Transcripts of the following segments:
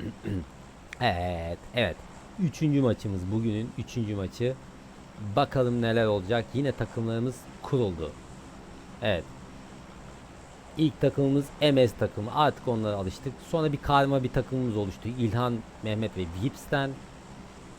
evet, evet. Üçüncü maçımız bugünün üçüncü maçı. Bakalım neler olacak. Yine takımlarımız kuruldu. Evet. İlk takımımız MS takımı. Artık onlara alıştık. Sonra bir karma bir takımımız oluştu. İlhan, Mehmet ve Vips'ten.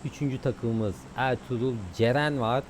Üçüncü takımımız Ertuğrul, Ceren var.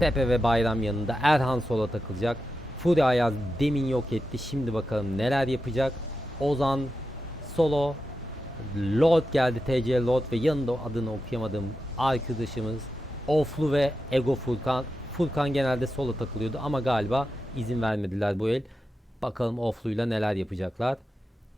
Pepe ve Bayram yanında. Erhan sola takılacak. Fury Ayaz demin yok etti. Şimdi bakalım neler yapacak. Ozan solo. Lord geldi TC Lord ve yanında adını okuyamadığım arkadaşımız Oflu ve Ego Furkan. Furkan genelde solo takılıyordu ama galiba izin vermediler bu el. Bakalım Oflu'yla neler yapacaklar.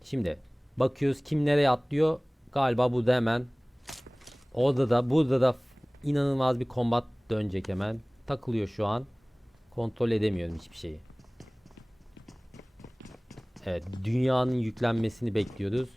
Şimdi bakıyoruz kim nereye atlıyor. Galiba burada hemen Orada da burada da inanılmaz bir kombat dönecek hemen. Takılıyor şu an. Kontrol edemiyorum hiçbir şeyi. Evet, dünyanın yüklenmesini bekliyoruz.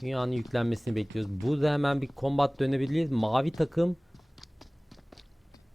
Dünyanın yüklenmesini bekliyoruz. Burada hemen bir kombat dönebilir. Mavi takım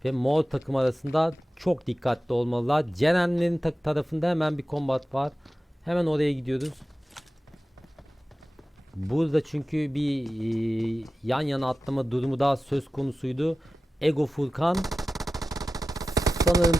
ve mor takım arasında çok dikkatli olmalılar. Cerenlerin tarafında hemen bir kombat var. Hemen oraya gidiyoruz. Burada çünkü bir e, yan yana atlama durumu daha söz konusuydu. Ego Furkan sanırım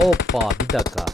Hoppa bir dakika.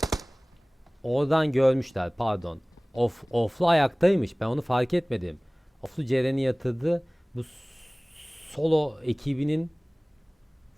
Oradan görmüşler pardon. Of, oflu ayaktaymış. Ben onu fark etmedim. Oflu Ceren'i yatırdı. Bu solo ekibinin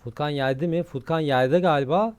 Furkan yerde mi? Furkan yerde galiba.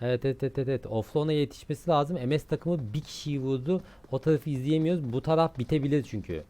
Evet evet evet evet. ona yetişmesi lazım. MS takımı bir kişiyi vurdu. O tarafı izleyemiyoruz. Bu taraf bitebilir çünkü.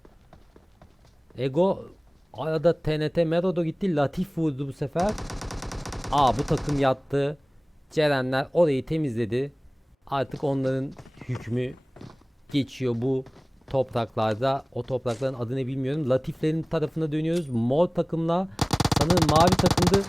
Ego arada TNT Merodo gitti. Latif vurdu bu sefer. Aa bu takım yattı. Cerenler orayı temizledi. Artık onların hükmü geçiyor bu topraklarda. O toprakların adını bilmiyorum. Latiflerin tarafına dönüyoruz. Mor takımla sanırım mavi takımdı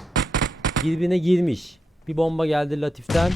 birbirine girmiş. Bir bomba geldi Latif'ten.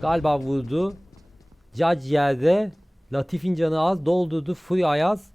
Galiba vurdu. Judge yerde. Latif'in canı az doldurdu. Fury Ayaz.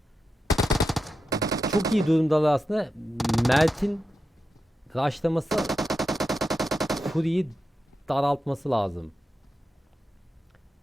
Çok iyi durumdalar aslında. Mert'in rushlaması Fury'yi daraltması lazım.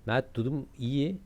Mert durum iyi.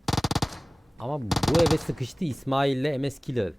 Ama bu eve sıkıştı İsmail ile MS Killer.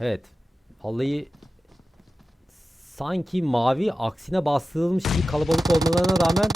Evet. Vallahi sanki mavi aksine bastırılmış gibi kalabalık olmalarına rağmen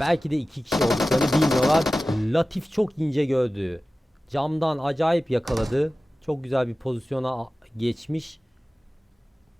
belki de iki kişi olduklarını bilmiyorlar. Latif çok ince gördü. Camdan acayip yakaladı. Çok güzel bir pozisyona geçmiş.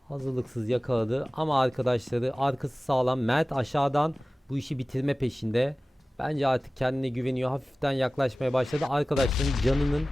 Hazırlıksız yakaladı ama arkadaşları arkası sağlam. Mert aşağıdan bu işi bitirme peşinde. Bence artık kendine güveniyor. Hafiften yaklaşmaya başladı. Arkadaşların canının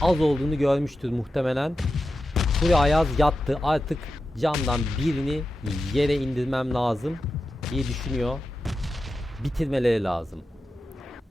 az olduğunu görmüştür muhtemelen. Fury Ayaz yattı. Artık camdan birini yere indirmem lazım diye düşünüyor. Bitirmeleri lazım.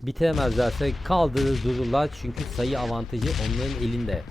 Bitiremezlerse kaldırır dururlar çünkü sayı avantajı onların elinde.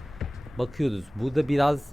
Bakıyoruz. Burada biraz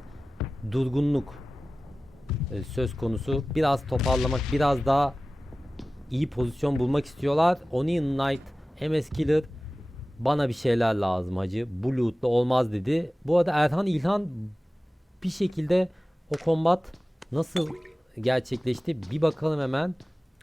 durgunluk e, söz konusu. Biraz toparlamak, biraz daha iyi pozisyon bulmak istiyorlar. Onion Knight, MS Killer bana bir şeyler lazım hacı. Bu olmaz dedi. Bu arada Erhan İlhan bir şekilde o kombat nasıl gerçekleşti bir bakalım hemen.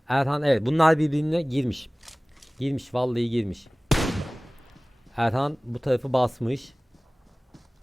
Erhan evet bunlar birbirine girmiş. Girmiş vallahi girmiş. Erhan bu tarafı basmış.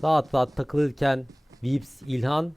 Rahat rahat takılırken Vips İlhan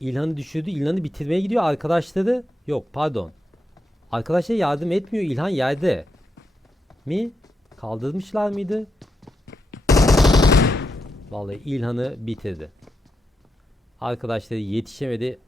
İlhan'ı düşürdü. İlhan'ı bitirmeye gidiyor. Arkadaşları yok pardon. Arkadaşlar yardım etmiyor. İlhan yerde. Mi? Kaldırmışlar mıydı? Vallahi İlhan'ı bitirdi. Arkadaşları yetişemedi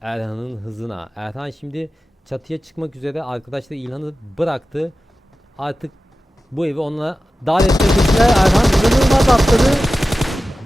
Erhan'ın hızına. Erhan şimdi çatıya çıkmak üzere arkadaşlar İlhan'ı bıraktı. Artık bu evi ona dar etmek için Erhan inanılmaz atladı.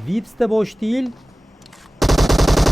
Vips de boş değil.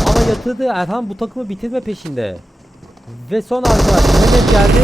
Ama yatırdı Erhan bu takımı bitirme peşinde. Ve son arkadaş Mehmet geldi.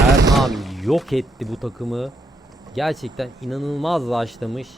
Erhan yok etti bu takımı. Gerçekten inanılmaz rushlamış.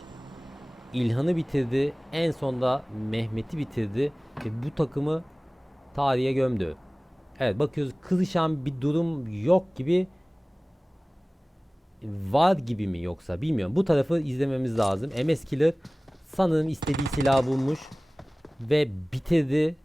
İlhan'ı bitirdi. En sonda Mehmet'i bitirdi. Ve bu takımı tarihe gömdü. Evet bakıyoruz kızışan bir durum yok gibi. Var gibi mi yoksa bilmiyorum. Bu tarafı izlememiz lazım. MS Killer sanırım istediği silahı bulmuş. Ve bitirdi.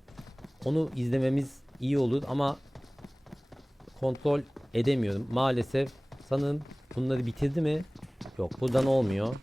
Onu izlememiz iyi olur ama kontrol edemiyorum. Maalesef Sanırım bunları bitirdi mi? Yok buradan olmuyor.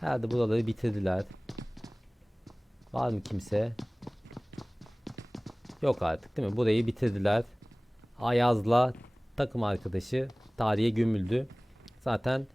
Herhalde buraları bitirdiler. Var mı kimse? Yok artık değil mi? Burayı bitirdiler. Ayaz'la takım arkadaşı tarihe gömüldü. Zaten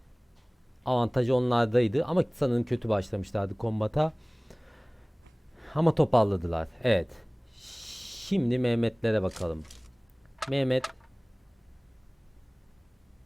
avantajı onlardaydı ama sanırım kötü başlamışlardı kombata. Ama toparladılar. Evet. Şimdi Mehmetlere bakalım. Mehmet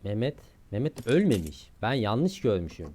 Mehmet Mehmet ölmemiş. Ben yanlış görmüşüm.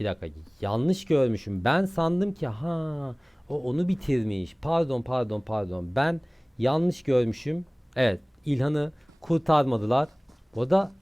Bir dakika yanlış görmüşüm. Ben sandım ki ha o onu bitirmiş. Pardon pardon pardon. Ben yanlış görmüşüm. Evet İlhan'ı kurtarmadılar. O da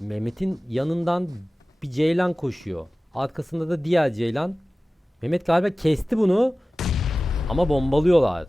Mehmet'in yanından bir ceylan koşuyor. Arkasında da diğer ceylan. Mehmet galiba kesti bunu. Ama bombalıyorlar.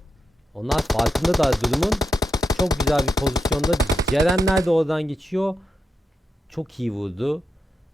Onlar farkında da durumun. Çok güzel bir pozisyonda. Cerenler de oradan geçiyor. Çok iyi vurdu.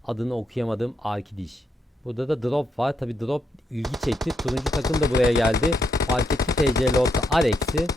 Adını okuyamadım. Arkidiş. Burada da drop var. Tabi drop ilgi çekti. Turuncu takım da buraya geldi. Fark etti TC Lord'da Alex'i.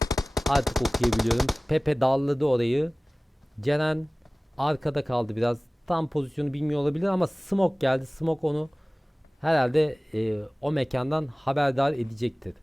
Artık okuyabiliyorum. Pepe dalladı orayı. Ceren arkada kaldı biraz. Tam pozisyonu bilmiyor olabilir ama Smoke geldi. Smoke onu herhalde e, o mekandan haberdar edecektir.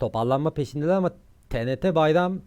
Toparlanma peşindeler ama TNT Bayram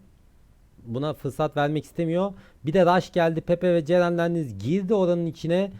buna fırsat vermek istemiyor. Bir de Rush geldi. Pepe ve Ceren Deniz girdi oranın içine.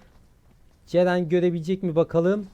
Ceren görebilecek mi bakalım.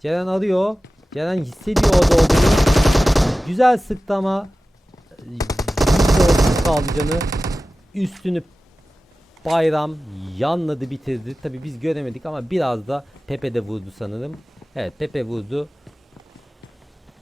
Ceren arıyor. Ceren hissediyor orada olduğunu. Güzel sıktı ama %30 kaldı canı. Üstünü Bayram yanladı bitirdi. Tabi biz göremedik ama biraz da Pepe de vurdu sanırım. Evet Pepe vurdu.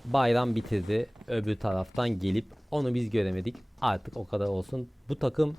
Bayram bitirdi. Öbür taraftan gelip onu biz göremedik. Artık o kadar olsun. Bu takım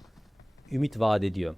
ümit vaat ediyor.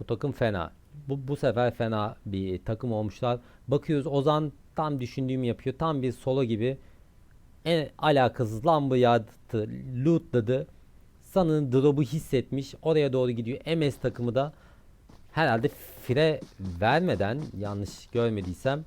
Bu takım fena. Bu, bu sefer fena bir takım olmuşlar. Bakıyoruz Ozan tam düşündüğümü yapıyor. Tam bir solo gibi. En alakasız lamba yaktı, lootladı. Sanırım drop'u hissetmiş. Oraya doğru gidiyor. MS takımı da herhalde fire vermeden yanlış görmediysem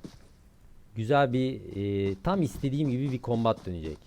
güzel bir e, tam istediğim gibi bir kombat dönecek.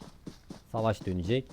Savaş dönecek.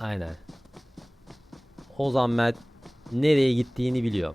Aynen. Ozan Mert nereye gittiğini biliyor.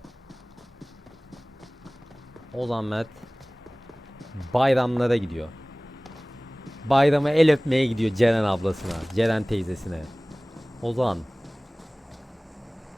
Ozan Mert bayramlara gidiyor. Bayrama el öpmeye gidiyor Ceren ablasına, Ceren teyzesine. Ozan.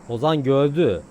Ozan gördü.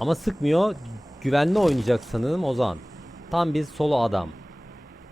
Ama sıkmıyor. Güvenli oynayacak sanırım Ozan. Tam bir solo adam.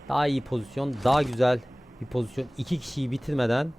Daha iyi pozisyon, daha güzel bir pozisyon. İki kişiyi bitirmeden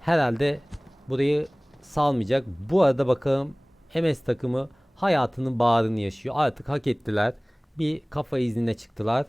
herhalde burayı salmayacak. Bu arada bakalım MS takımı hayatının bağrını yaşıyor. Artık hak ettiler. Bir kafa iznine çıktılar.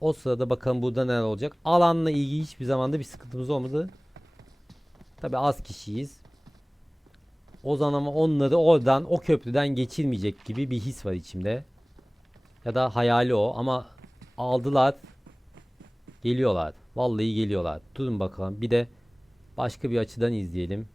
O sırada bakalım burada neler olacak. Alanla ilgili hiçbir zamanda bir sıkıntımız olmadı. Tabi az kişiyiz. Ozan ama onları oradan o köprüden geçirmeyecek gibi bir his var içimde. Ya da hayali o ama aldılar. Geliyorlar. Vallahi geliyorlar. Durun bakalım. Bir de başka bir açıdan izleyelim.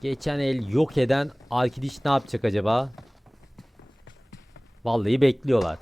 Geçen el yok eden Arkidiş ne yapacak acaba? Vallahi bekliyorlar.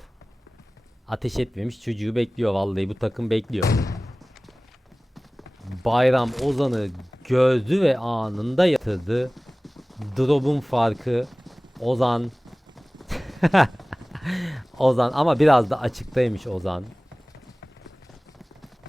Ateş etmemiş çocuğu bekliyor vallahi bu takım bekliyor. Bayram Ozan'ı gördü ve anında yatırdı. Drop'un farkı Ozan Ozan ama biraz da açıktaymış Ozan.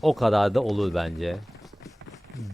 O kadar da olur bence.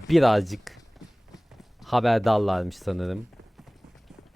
Birazcık haberdarlarmış sanırım.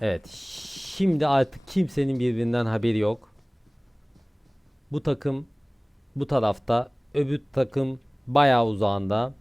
Evet. Şimdi artık kimsenin birbirinden haberi yok. Bu takım bu tarafta, öbür takım bayağı uzağında.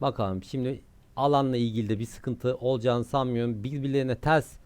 Bakalım şimdi alanla ilgili de bir sıkıntı olacağını sanmıyorum. Birbirlerine ters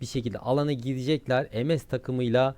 bir şekilde alana girecekler. MS takımıyla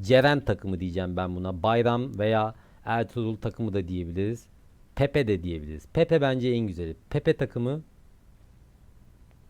Ceren takımı diyeceğim ben buna. Bayram veya Ertuğrul takımı da diyebiliriz. Pepe de diyebiliriz. Pepe bence en güzeli. Pepe takımı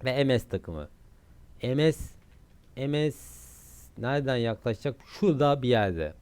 ve MS takımı. MS MS nereden yaklaşacak? Şurada bir yerde.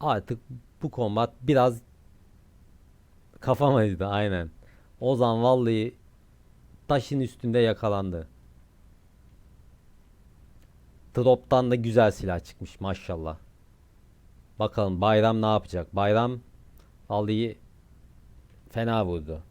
Artık bu kombat biraz kafamaydı aynen. Ozan vallahi taşın üstünde yakalandı. Drop'tan da güzel silah çıkmış maşallah. Bakalım Bayram ne yapacak? Bayram vallahi Fena vurdu.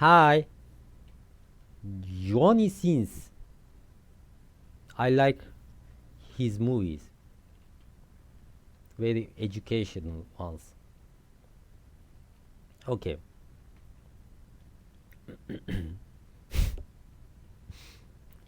Hi. Johnny Sins. I like his movies. Very educational ones. Okay.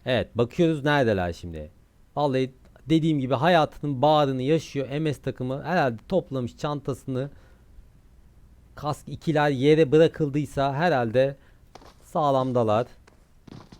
evet bakıyoruz neredeler şimdi. Vallahi dediğim gibi hayatının bağrını yaşıyor MS takımı. Herhalde toplamış çantasını. Kask ikiler yere bırakıldıysa herhalde sağlamdalar.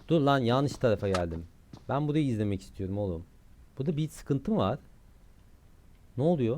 Dur lan yanlış tarafa geldim. Ben burayı izlemek istiyorum oğlum. Burada bir sıkıntı mı var? Ne oluyor?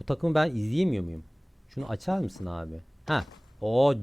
Bu takımı ben izleyemiyor muyum? Şunu açar mısın abi? Ha. O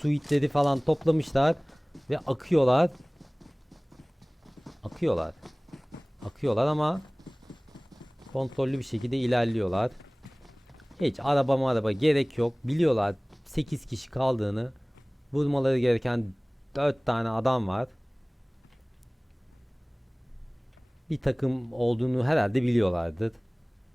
suitleri falan toplamışlar ve akıyorlar. Akıyorlar. Akıyorlar ama kontrollü bir şekilde ilerliyorlar. Hiç araba araba gerek yok. Biliyorlar 8 kişi kaldığını. Vurmaları gereken 4 tane adam var. Bir takım olduğunu herhalde biliyorlardır.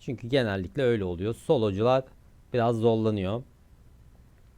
Çünkü genellikle öyle oluyor. Solocular biraz zorlanıyor.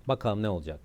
Bakalım ne olacak.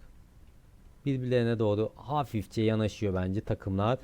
Birbirlerine doğru hafifçe yanaşıyor bence takımlar.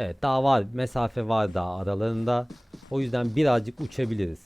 Evet daha var. Mesafe var daha aralarında. O yüzden birazcık uçabiliriz.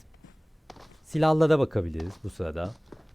Silahlara bakabiliriz bu sırada.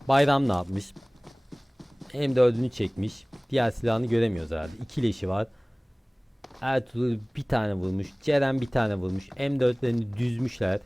Bayram ne yapmış? M4'ünü çekmiş. Diğer silahını göremiyoruz herhalde. İki leşi var. Ertuğrul bir tane vurmuş. Ceren bir tane vurmuş. M4'lerini düzmüşler.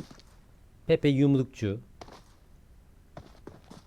Pepe yumrukçu.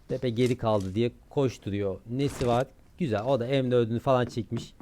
Pepe geri kaldı diye koşturuyor. Nesi var? Güzel. O da M4'ünü falan çekmiş.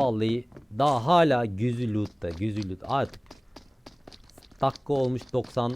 Vallahi daha hala gözü loot'ta. Gözü loot. Artık dakika olmuş 90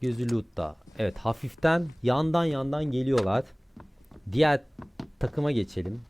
gözü loot'ta. Evet hafiften yandan yandan geliyorlar. Diğer takıma geçelim.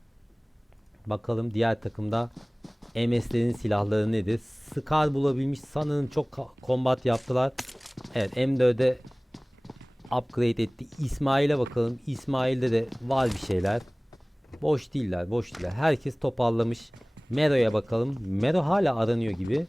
Bakalım diğer takımda MS'lerin silahları nedir? Scar bulabilmiş. Sanırım çok combat yaptılar. Evet M4'e upgrade etti. İsmail'e bakalım. İsmail'de de var bir şeyler. Boş değiller, boş değiller. Herkes toparlamış. Mero'ya bakalım. Mero hala aranıyor gibi.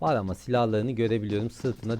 Var ama silahlarını görebiliyorum. Sırtına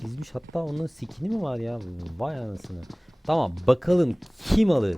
dizmiş. Hatta onun skini mi var ya? Vay anasını. Tamam bakalım kim alır?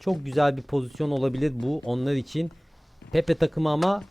Çok güzel bir pozisyon olabilir bu onlar için. Pepe takımı ama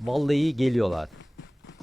vallahi geliyorlar.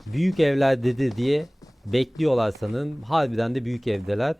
Büyük evler dedi diye bekliyorlar sanırım. Harbiden de büyük evdeler.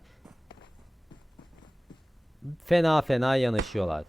Fena fena yanaşıyorlar.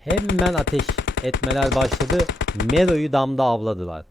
Hemen ateş etmeler başladı. Mero'yu damda avladılar.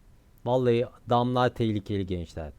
Vallahi damlar tehlikeli gençler.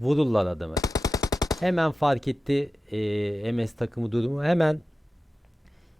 Vururlar adamı. Hemen fark etti eee, MS takımı durumu. Hemen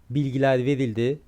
bilgiler verildi.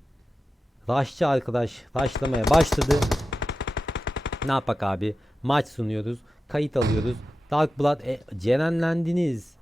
Raşçı arkadaş raşlamaya başladı. Ne yapak abi? Maç sunuyoruz. Kayıt alıyoruz. Dark Blood e, cerenlendiniz.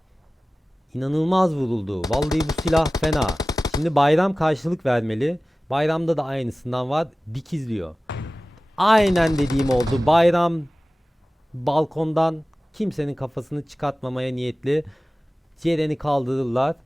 İnanılmaz vuruldu. Vallahi bu silah fena. Şimdi bayram karşılık vermeli. Bayramda da aynısından var. Dikizliyor. Aynen dediğim oldu. Bayram balkondan kimsenin kafasını çıkartmamaya niyetli. Ceren'i kaldırırlar.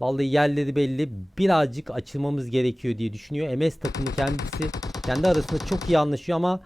Vallahi yerleri belli. Birazcık açılmamız gerekiyor diye düşünüyor. MS takımı kendisi kendi arasında çok iyi anlaşıyor ama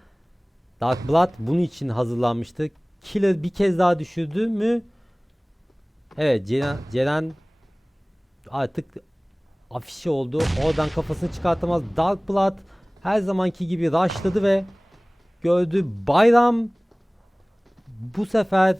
Dark Blood bunun için hazırlanmıştı. Killer bir kez daha düşürdü mü? Evet Ceren, Ceren artık afişi oldu. Oradan kafasını çıkartamaz. Dark Blood her zamanki gibi rushladı ve gördü. Bayram bu sefer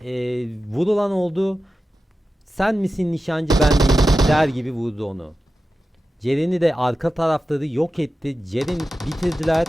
e, vurulan oldu. Sen misin nişancı ben miyim der gibi vurdu onu. Ceren'i de arka tarafları yok etti. Ceren bitirdiler.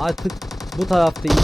Artık bu tarafta iş.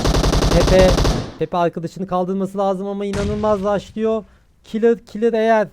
Pepe Pepe arkadaşını kaldırması lazım ama inanılmaz rushlıyor. Killer Killer eğer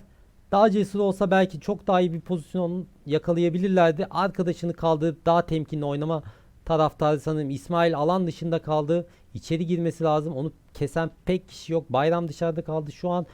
daha cesur olsa belki çok daha iyi bir pozisyon yakalayabilirlerdi. Arkadaşını kaldırıp daha temkinli oynama taraftarı sanırım İsmail alan dışında kaldı. İçeri girmesi lazım. Onu kesen pek kişi yok. Bayram dışarıda kaldı şu an.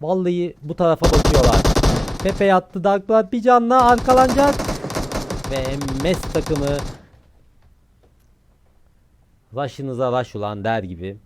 Vallahi bu tarafa bakıyorlar. Pepe yattı. Dark Blood bir canla arkalanacak. Ve MS takımı Rush'ınıza rush ulan der gibi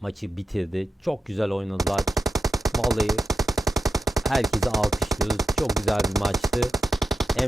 maçı bitirdi. Çok güzel oynadılar. Vallahi herkese alkışlıyoruz. Çok güzel bir maçtı.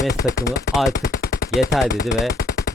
MS takımı artık yeter dedi ve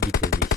bitirdi.